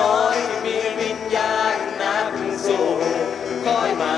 น้อยมีวิญญาณนักสู้คอยมา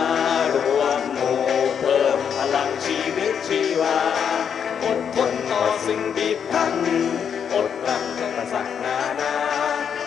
รวมหมู่เพิ่มพลังชีวิตชีวา อดทนต่อสิ่งบีบคั้นอดกลั้นกับประสักนานา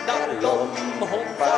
ดันลมหกฟ้า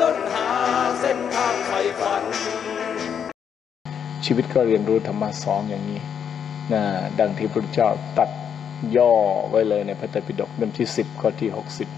ดนหาเส้นทางไฟฝัน ชีวิตก็เรียนรู้ธรรมะสองอย่างนี้นะดังที่พระเจ้าตัดย่อไว้เลยในพระไตรปิฎกเล่มที่สิบข้อที่หกสิบ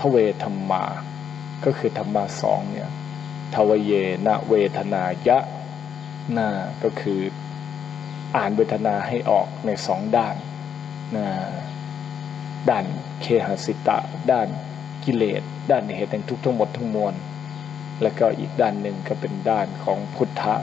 ทเวธรรมา ก็คือธรรมะสองเนี่ยทวเยนะเวทนายะนะก็คืออ่านเวทนาให้ออกในสองด้านนะด้านเคหสิตะ ด้านกิเลส ด้านเหตุแห่งทุกข์ทั้งหมดทั้งมวล แล้วก็อีกด้านหนึ่งก็เป็นด้านของพุทธะ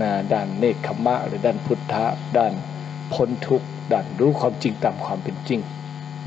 นะด้านเนคขมะ หรือด้านพุทธะ ด้านพ้นทุกข์ ด้านรู้ความจริงตามความเป็นจริง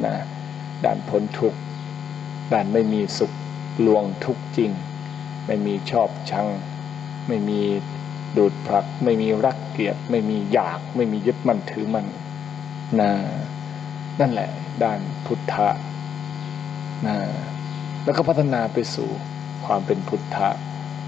นะด้านพ้นทุกข์ ด้านไม่มีสุขลวงทุกจริง ไม่มีชอบชัง ไม่มีดูดผลัก ไม่มีรักเกลียดไม่มีอยาก ไม่มียึดมั่นถือมั่นนะนั่นแหละ ด้านพุทธะนะแล้วก็พัฒนาไปสู่ความเป็นพุทธะ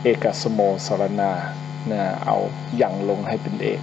เอกสโมสรณานะเอายั่งลงให้เป็นเอก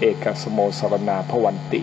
เอกสโมสรณาพวันติ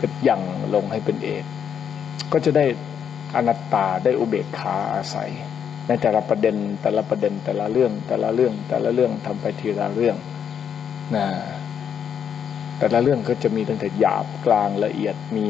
ก็ยั่งลงให้เป็นเอก ก็จะได้ อนัตตาได้อุเบกขาอาศัย ในแต่ละประเด็นแต่ละประเด็นแต่ละเรื่องแต่ละเรื่องแต่ละเรื่องทำไปทีละเรื่องนะแต่ละเรื่องก็จะมีตั้งแต่หยาบกลางละเอียดมี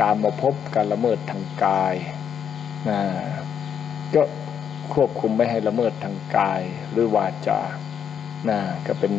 การมาพบการละเมิดทางกายนะก็ควบคุมไม่ให้ละเมิดทางกายหรือวาจานะก็เป็น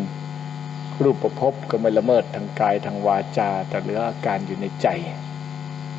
รูปประพบก็ไม่ละเมิดทางกายทางวาจา แต่เหลืออาการอยู่ในใจ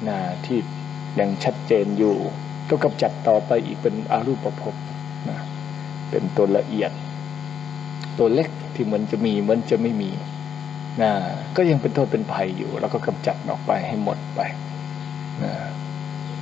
นะที่ ยังชัดเจนอยู่ก็กำจัดต่อไปอีกเป็นอารูปประพนะเป็นตัวละเอียด ตัวเล็กที่เหมือนจะมีเหมือนจะไม่มีนะก็ยังเป็นโทษเป็นภัยอยู่ แล้วก็กำจัดออกไปให้หมดไปนะ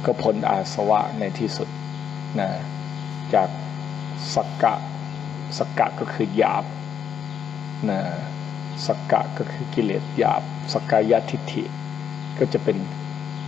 ก็พ้นอาสวะในที่สุดนะจากสักกะสักกะก็คือหยาบนะสักกะก็คือกิเลสหยาบสักกายทิฏฐิ ก็จะเป็น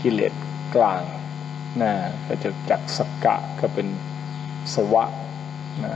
กิเลส กลางนะก็จะจากสักกะก็เป็นสวะนะ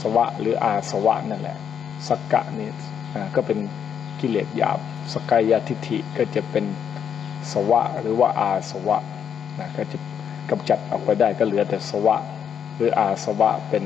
สวะหรืออาสวะนั่นแหละสักกะนี่นะก็เป็นกิเลสหยาบสกายทิฐิก็จะเป็นสวะหรือว่าอาสวะนะก็จะกำจัดออกไปได้ก็เหลือแต่สวะ หรืออาสวะเป็น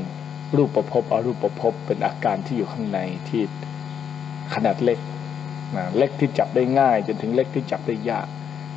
รูปประพบอรูปประพบเป็นอาการที่อยู่ข้างในที่ขนาดเล็กนะเล็กที่จับได้ง่าย จนถึงเล็กที่จับได้ยาก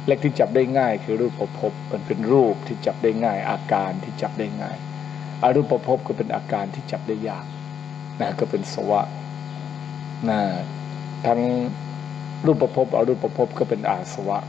เล็กที่จับได้ง่ายคือรูปประพบมันเป็นรูปที่จับได้ง่าย อาการที่จับได้ง่ายอารูปประพบก็เป็นอาการที่จับได้ยากนะก็เป็นสวะนะทั้งรูปประพบอรูปประพบก็เป็นอาสวะ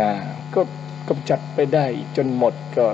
นะก็กำจัดไปได้จนหมดก็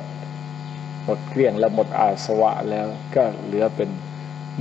หมดเกลี้ยงแล้วหมดอาสวะแล้วก็เหลือเป็น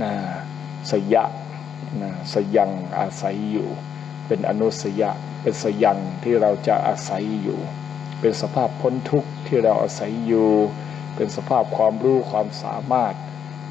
นะสยะนะสยังอาศัยอยู่ เป็นอนุสยะ เป็นสยังที่เราจะอาศัยอยู่ เป็นสภาพพ้นทุกข์ที่เราอาศัยอยู่ เป็นสภาพความรู้ความสามารถ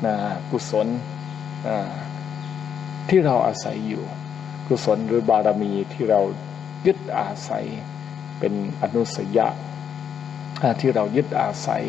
นะกุศลนะที่เราอาศัยอยู่ กุศลหรือบารมีที่เรายึดอาศัยเป็นอนุสยะที่เรายึดอาศัย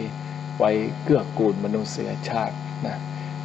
ไว้เกื้อกูลมนุษยชาตินะ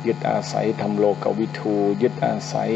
ยึดอาศัยทำโลกวิทูยึดอาศัย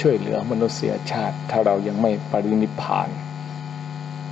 ช่วยเหลือมนุษยชาติ ถ้าเรายังไม่ปรินิพาน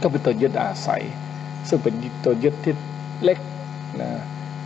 ก็เป็นตัวยึดอาศัย ซึ่งเป็นตัวยึดที่เล็กนะ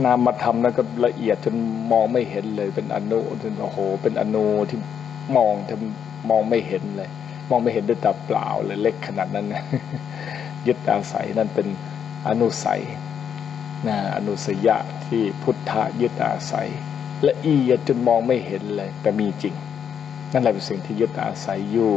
นามธรรมนั้นก็ละเอียดจนมองไม่เห็นเลย เป็นอนุจนโอ้โห เป็นอนุที่มองทมองไม่เห็นเลย มองไม่เห็นด้วยตาเปล่าเลยเล็กขนาดนั้นนะยึดอาศัยนั่นเป็นอนุสัยนะอนุสยะที่พุทธะยึดอาศัย ละเอียดจนมองไม่เห็นเลย แต่มีจริง นั่นแหละเป็นสิ่งที่ยึดอาศัยอยู่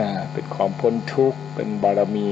นะเป็นความพ้นทุกข์เป็นบารมี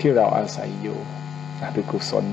ที่เราอาศัยอยู่นะเป็นกุศล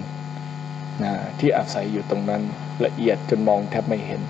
นะที่อาศัยอยู่ตรงนั้นละเอียดจนมองแทบไม่เห็น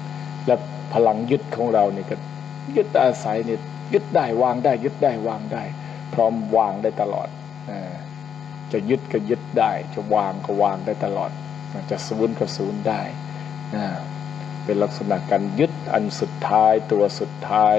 และพลังยึดของเราเนี่ยก็ยึดอาศัยเนี่ยยึดได้วางได้ ยึดได้วางได้ พร้อมวางได้ตลอดนะจะยึดก็ยึดได้ จะวางก็วางได้ตลอด จะศูนย์ก็ศูนย์ได้นะ เป็นลักษณะการยึดอันสุดท้ายตัวสุดท้าย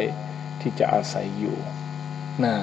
ที่จะอาศัยอยู่นะ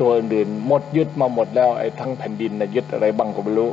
ตัวอื่นหมดยึดมาหมดแล้วไอ้ทั้งแผ่นดินนะยึดอะไรบ้างก็ไม่รู้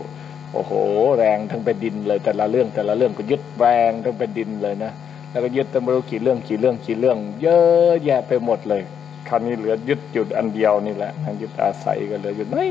โอ้โห แรงทั้งแผ่นดินเลย แต่ละเรื่องแต่ละเรื่องก็ยึดแรงทั้งแผ่นดินเลยนะแล้วก็ยึดตั้งไม่รู้กี่เรื่องกี่เรื่องกี่เรื่อง เยอะแยะไปหมดเลยคราวนี้เหลือยึดจุดอันเดียวนี่แหละยึดอาศัยก็เหลืออยู่น้อย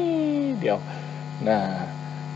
เดียวนะ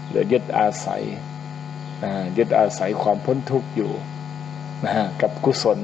เหลือยึดอาศัยนะยึดอาศัยความพ้นทุกข์อยู่ นะกับกุศล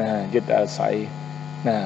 นะยึดอาศัยนะ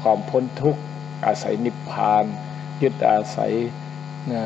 ความพ้นทุกข์อาศัยนิพพาน ยึดอาศัยนะ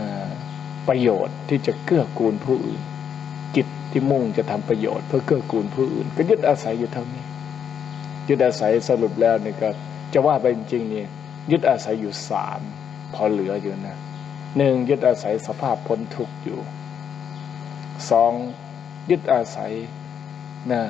ประโยชน์ที่จะเกื้อกูลผู้อื่น จิตที่มุ่งจะทำประโยชน์เพื่อเกื้อกูลผู้อื่น ก็ยึดอาศัยอยู่เท่านี้ ยึดอาศัยสรุปแล้วนี่ก็จะว่าไปจริงๆนี่ยึดอาศัยอยู่สามพอเหลืออยู่นะหนึ่งยึดอาศัยสภาพพ้นทุกข์อยู่สองยึดอาศัย นะ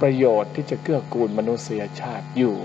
ประโยชน์ที่จะเกื้อกูลมนุษยชาติอยู่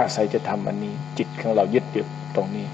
อาศัยจะทำอันนี้ จิตของเรายึดอยู่ตรงนี้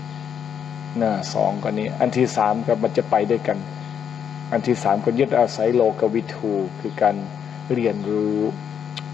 นะสองก็นี้ อันที่สามก็มันจะไปด้วยกัน อันที่สามก็ยึดอาศัยโลกวิทูคือการเรียนรู้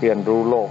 เรียนรู้โลก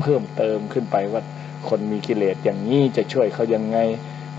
เพิ่มเติมขึ้นไปว่าคนมีกิเลสอย่างนี้จะช่วยเขายังไง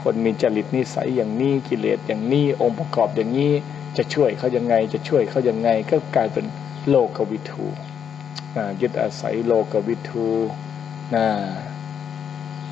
คนมีจริตนิสัยอย่างนี้กิเลสอย่างนี้องค์ประกอบอย่างนี้จะช่วยเขายังไง จะช่วยเขายังไง ก็กลายเป็น โลกวิทูยึดอาศัยโลกวิทู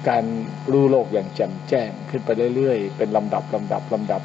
การรู้โลกอย่างแจ่มแจ้งขึ้นไปเรื่อยๆ เป็นลำดับลำดับลำดับ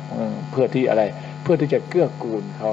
เพื่อที่อะไร เพื่อที่จะเกื้อกูลเขา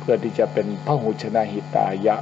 เพื่อที่จะเป็นพระหุชนาหิตายะ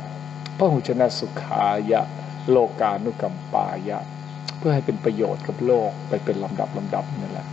พระหุชนาสุขายะ โลกานุกัมปายะ เพื่อให้เป็นประโยชน์กับโลกไปเป็นลำดับลำดับนั่นแหละ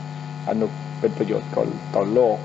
อนุเป็นประโยชน์ต่อต่อโลก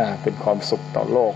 นะเป็นความสุขต่อโลก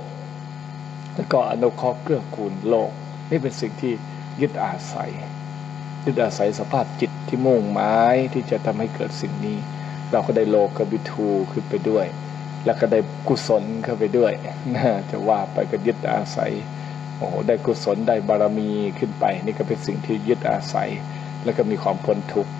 แล้วก็อนุเคราะห์เกื้อกูลโลก นี่เป็นสิ่งที่ยึดอาศัย ยึดอาศัยสภาพจิตที่มุ่งหมายที่จะทำให้เกิดสิ่งนี้ เราก็ได้โลกบิทูขึ้นไปด้วย แล้วก็ได้กุศลเข้าไปด้วยนะจะว่าไปก็ยึดอาศัยโอ้ได้กุศลได้บารมีขึ้นไป นี่ก็เป็นสิ่งที่ยึดอาศัย แล้วก็มีความพ้นทุกข์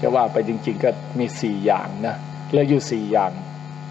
จะว่าไปจริง ๆ ก็มีสี่อย่างนะแล้วอยู่สี่อย่าง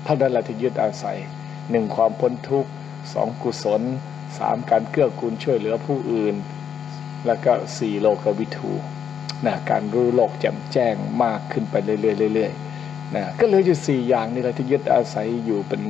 เท่านั้นแหละที่ยึดอาศัยหนึ่งความพ้นทุกข์ สองกุศลสามการเกื้อกูลช่วยเหลือผู้อื่น แล้วก็สี่โลกวิทูนะการรู้โลกแจ่มแจ้งมากขึ้นไปเรื่อยๆนะก็เหลืออยู่สี่อย่างนี่แหละที่ยึดอาศัยอยู่เป็น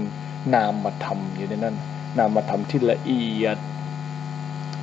นามธรรมอยู่ในนั้น นามธรรมที่ละเอียด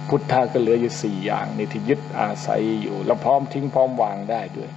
พุทธะก็เหลืออยู่สี่อย่างนี่ที่ยึดอาศัยอยู่ แล้วพร้อมทิ้งพร้อมวางได้ด้วย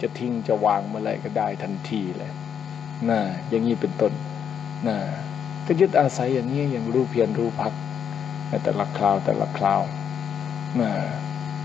จะทิ้งจะวางเมื่อไรก็ได้ทันทีเลยนะอย่างนี้เป็นต้นนะ ก็ยึดอาศัยอย่างนี้อย่างรู้เพียรรู้พักในแต่ละคราวแต่ละคราวนะ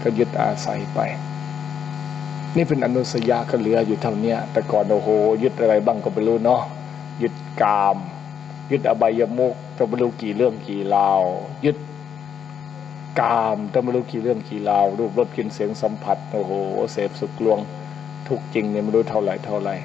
ก็ยึดอาศัยไป นี่เป็นอนุสยาก็เหลืออยู่เท่านี้แต่ก่อนโอ้โหยึดอะไรบ้างก็ไม่รู้เนาะยึดกาม ยึดอบายมุกจะไม่รู้กี่เรื่องกี่ราว ยึดกามจะไม่รู้กี่เรื่องกี่ราว รูปรสกลิ่นเสียงสัมผัสโอ้โหเสพสุกลวงทุกจริงเนี่ยไม่รู้เท่าไหร่เท่าไหร่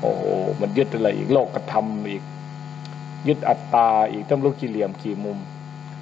โอ้โหมันยึดอะไรอีกโลกกระทำอีก ยึดอัตตาอีกต้องรู้กี่เหลี่ยมกี่มุม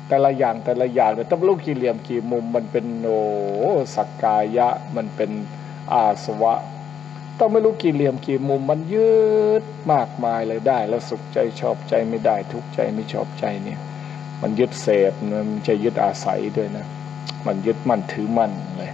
แต่ละอย่างแต่ละอย่างเนี่ยต้องรู้กี่เหลี่ยมกี่มุม มันเป็นโอสักกายะมันเป็นอาสวะ ต้องไม่รู้กี่เหลี่ยมกี่มุมมันยืดมากมายเลยได้ แล้วสุขใจชอบใจไม่ได้ ทุกใจไม่ชอบใจเนี่ย มันยึดเสพมันจะยึดอาศัยด้วยนะ มันยึดมั่นถือมั่นเลย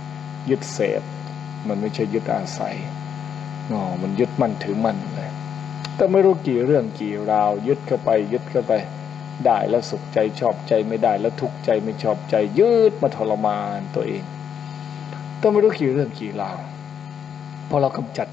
ยึดเสพมันไม่ใช่ยึดอาศัยอ๋อมันยึดมั่นถือมั่นเลย แต่ไม่รู้กี่เรื่องกี่ราว ยึดเข้าไปยึดเข้าไป ได้แล้วสุขใจชอบใจไม่ได้แล้วทุกข์ใจไม่ชอบใจ ยืดมาทรมานตัวเองแต่ไม่รู้กี่เรื่องกี่ราวพอเรากำจัด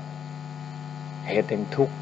เหตุแห่งทุกข์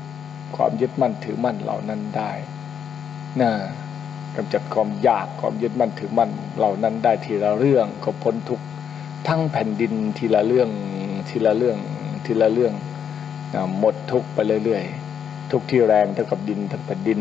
ความยึดมั่นถือมั่นเหล่านั้นได้นะกำจัดความอยากความยึดมั่นถือมั่นเหล่านั้นได้ทีละเรื่องก็พ้นทุกข์ทั้งแผ่นดินทีละเรื่องทีละเรื่องทีละเรื่องหมดทุกข์ไปเรื่อยๆ ทุกที่แรงเท่ากับดินทั้งแผ่นดิน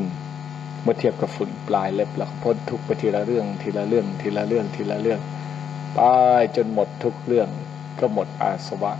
เมื่อเทียบกับฝุ่นปลายเล็บหลักพ้นทุกไปทีละเรื่องทีละเรื่องทีละเรื่องทีละเรื่องไปจนหมดทุกเรื่องก็หมดอาสวะ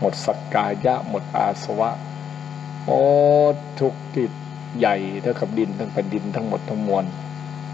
หมดสักกายะ หมดอาสวะหมดทุกที่ใหญ่เท่ากับดินทั้งแผ่นดินทั้งหมดทั้งมวล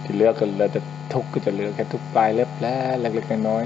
ที่เหลือก็เหลือแต่ทุกก็จะเหลือแค่ทุกปลายเล็บแล้วเล็กๆน้อย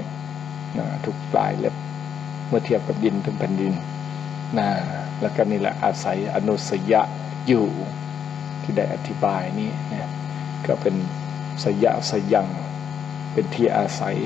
ๆทุกปลายเล็บ เมื่อเทียบกับดินทั้งแผ่นดินนะ แล้วก็นี่แหละอาศัยอนุสยะอยู่ที่ได้อธิบายนี้นะก็เป็นสยะสยังเป็นที่อาศัย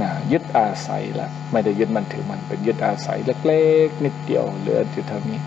นะยึดอาศัยละไม่ได้ยึดมันถือมันเป็นยึดอาศัยเล็กๆนิดเดียวเหลืออยู่เท่านี้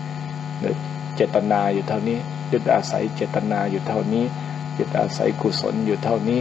เหลือเจตนาอยู่เท่านี้ ยึดอาศัยเจตนาอยู่เท่านี้ ยึดอาศัยกุศลอยู่เท่านี้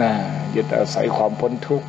นะยึดอาศัยความพ้นทุกข์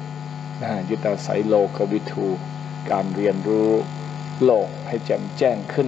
นะยึดอาศัยโลกวิทูการเรียนรู้ โลกให้แจ่มแจ้งขึ้น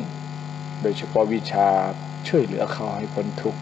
โดยเฉพาะวิชาช่วยเหลือเขาให้พ้นทุกข์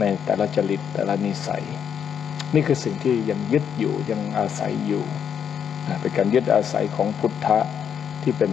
ในแต่ละจริตแต่ละนิสัย นี่คือสิ่งที่ยังยึดอยู่ยังอาศัยอยู่เป็นการยึดอาศัยของพุทธะที่เป็น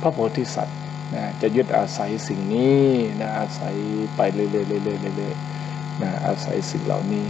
พระโพธิสัตว์นะจะยึดอาศัยสิ่งนี้นะอาศัยไปเรื่อยๆเรื่อยๆเรื่อยๆนะอาศัยสิ่งเหล่านี้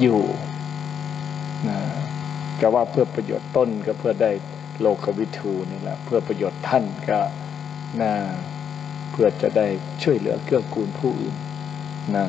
อยู่นะก็ว่าเพื่อประโยชน์ต้นก็เพื่อได้ โลกวิทูนี่แหละเพื่อประโยชน์ท่านก็นะเพื่อจะได้ช่วยเหลือเกื้อกูลผู้อื่นนะ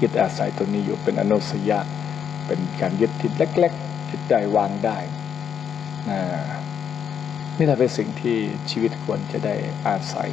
ยึดอาศัยตัวนี้อยู่เป็นอนุสยะ เป็นการยึดที่เล็กๆยึดได้วางได้นะนี่แหละเป็นสิ่งที่ชีวิตควรจะได้อาศัย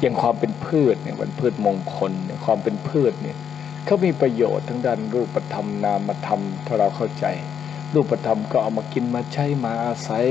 อย่างความเป็นพืชเนี่ยมันพืชมงคลเนี่ยความเป็นพืชเนี่ยเขามีประโยชน์ทั้งด้านรูปธรรมนามธรรมถ้าเราเข้าใจ รูปธรรมก็เอามากินมาใช้มาอาศัย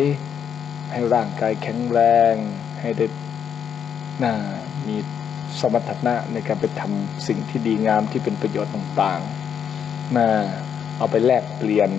ให้ร่างกายแข็งแรง ให้ได้น่ามีสมรรถนะในการไปทำสิ่งที่ดีงามที่เป็นประโยชน์ต่างๆน่าเอาไปแลกเปลี่ยน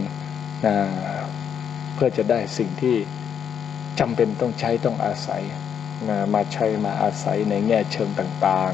น่าเพื่อจะได้สิ่งที่จำเป็นต้องใช้ต้องอาศัยนะมาใช้มาอาศัยในแง่เชิงต่าง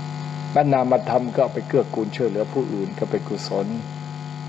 ๆด้านนามธรรมก็ไปเกื้อกูลช่วยเหลือผู้อื่นก็เป็นกุศล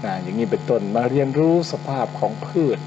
นะอย่างนี้เป็นต้นมาเรียนรู้สภาพของพืช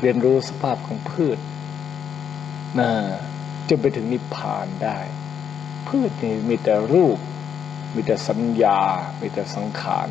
เรียนรู้สภาพของพืชนะจนไปถึงนิพพานได้ พืชนี่มีแต่รูป มีแต่สัญญา มีแต่สังขาร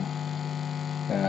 นะ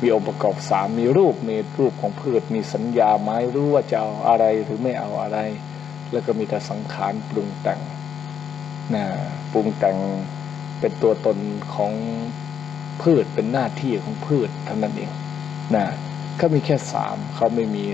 มีองค์ประกอบสามมีรูปมีรูปของพืช มีสัญญาไม้รู้ว่าจะเอาอะไรหรือไม่เอาอะไร แล้วก็มีแต่สังขารปรุงแต่งนะปรุงแต่งเป็นตัวตนของ พืชเป็นหน้าที่ของพืชเท่านั้นเองนะเขามีแค่สามเขาไม่มี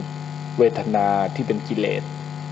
เวทนาที่เป็นกิเลส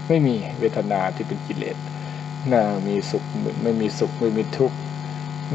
ไม่มีเวทนาที่เป็นกิเลสนะมีสุขไม่มีสุขไม่มีทุกข์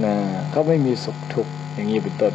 นะเขาไม่มีสุขทุกข์อย่างนี้เป็นต้น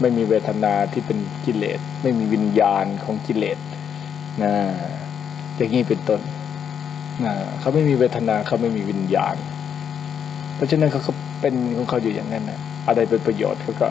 ไม่มีเวทนาที่เป็นกิเลส ไม่มีวิญญาณของกิเลสนะอย่างนี้เป็นต้นนะเขาไม่มีเวทนาเขาไม่มีวิญญาณ เพราะฉะนั้นเขาก็เป็นของเขาอยู่อย่างนั้นนะ อะไรเป็นประโยชน์เขาก็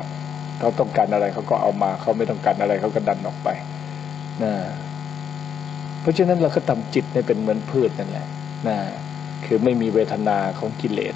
เขาต้องการอะไรเขาก็เอามา เขาไม่ต้องการอะไรเขาก็ดันออกไปนะเพราะฉะนั้นเราก็ทำจิตให้เป็นเหมือนพืชนั่นแหละนะคือไม่มีเวทนาของกิเลส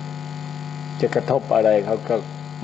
จะกระทบอะไรเขาก็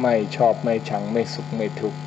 ไม่ชอบไม่ชังไม่สุขไม่ทุกข์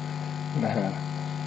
นะฮะ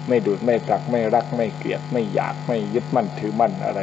ไม่ดูดไม่ปลักไม่รักไม่เกลียด ไม่อยากไม่ยึดมั่นถือมั่นอะไร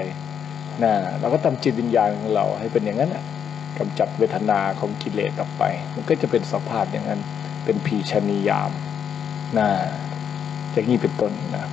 นะเราก็ทำจิตวิญญาณของเราให้เป็นอย่างนั้นนะกำจัดเวทนาของกิเลสออกไป มันก็จะเป็นสภาพอย่างนั้น เป็นพีชนียามนะอย่างนี้เป็นต้นนะ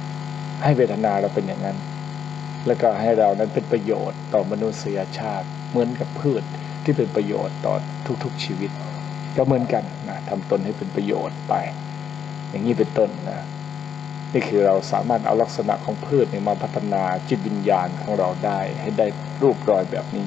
ให้เวทนาเราเป็นอย่างนั้น แล้วก็ให้เรานั้นเป็นประโยชน์ต่อมนุษยชาติเหมือนกับพืชที่เป็นประโยชน์ต่อทุกๆชีวิต ก็เหมือนกันนะทำตนให้เป็นประโยชน์ไป อย่างนี้เป็นต้นนะนี่คือเราสามารถเอาลักษณะของพืชนำมาพัฒนาจิตวิญญาณของเราได้ ให้ได้รูปรอยแบบนี้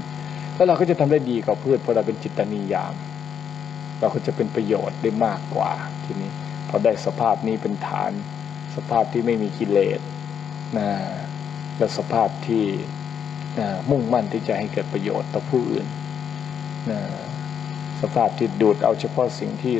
แล้วเราก็จะทำได้ดีกว่าพืชเพราะเราเป็นจิตนิยาม เราก็จะเป็นประโยชน์ได้มากกว่าทีนี้พอได้สภาพนี้เป็นฐาน สภาพที่ไม่มีกิเลสนะและสภาพที่นะมุ่งมั่นที่จะให้เกิดประโยชน์ต่อผู้อื่นนะสภาพที่ดูดเอาเฉพาะสิ่งที่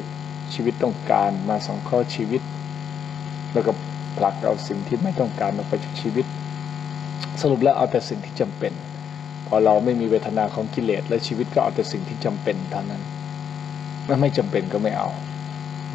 ชีวิตต้องการมาสังเคราะห์ชีวิต แล้วก็ผลักเอาสิ่งที่ไม่ต้องการออกไปจากชีวิต สรุปแล้วเอาแต่สิ่งที่จำเป็น พอเราไม่มีเวทนาของกิเลสและชีวิตก็เอาแต่สิ่งที่จำเป็นเท่านั้น ถ้าไม่จำเป็นก็ไม่เอา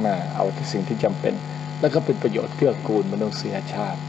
นะเอาแต่สิ่งที่จำเป็น แล้วก็เป็นประโยชน์เกื้อกูลมนุษยชาติ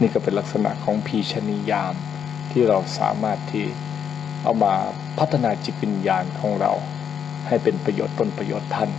นี่ก็เป็นลักษณะของพีชนียามที่เราสามารถที่เอามาพัฒนาจิตวิญญาณของเรา ให้เป็นประโยชน์ตนประโยชน์ท่าน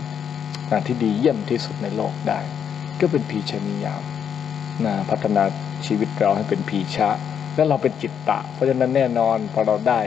งานที่ดีเยี่ยมที่สุดในโลกได้ ก็เป็นพีชนียามนะพัฒนาชีวิตเราให้เป็นพีชะ แล้วเราเป็นจิตตะ เพราะฉะนั้นแน่นอนพอเราได้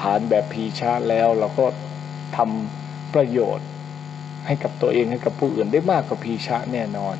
ฐานแบบพีชะแล้วเราก็ทำ ประโยชน์ให้กับตัวเองให้กับผู้อื่นได้มากกว่าพีชะแน่นอน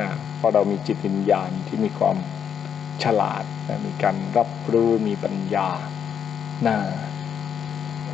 นะเพราะเรามีจิตวิญญาณที่มีความฉลาดนะมีการรับรู้มีปัญญานะ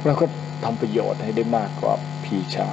เราก็ทำประโยชน์ให้ได้มากกว่าพีชะ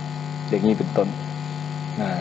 อย่างนี้เป็นต้นนะ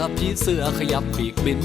อพี่เสือขยับปีกบิน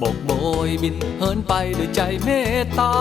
บกโบยบินเหินไปด้วยใจเมตตา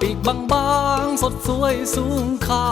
ปีกบางๆสดสวยสูงค่า